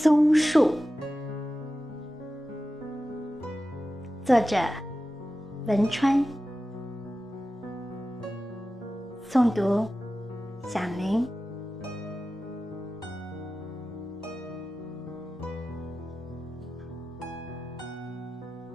松树，作者文川，诵读响铃。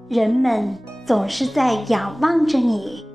人们总是在仰望着你，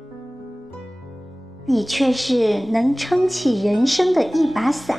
你却是能撑起人生的一把伞。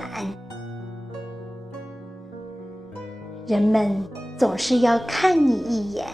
人们总是要看你一眼，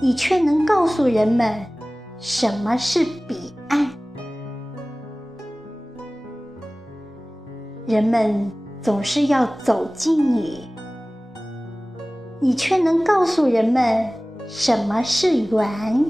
你却能告诉人们什么是彼岸。人们总是要走近你，你却能告诉人们什么是缘。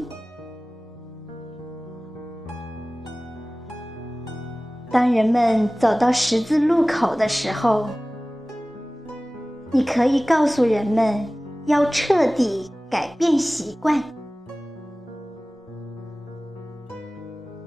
当人们走到十字路口的时候，你可以告诉人们，要彻底改变习惯。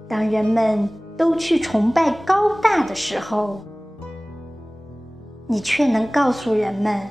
当人们都去崇拜高大的时候，你却能告诉人们，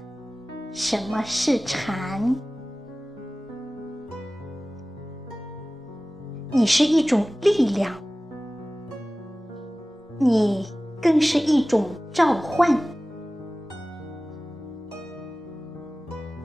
什么是禅。你是一种力量，你更是一种召唤。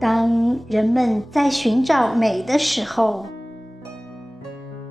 当人们在寻找美的时候，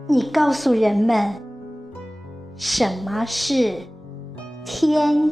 你告诉人们什么是天。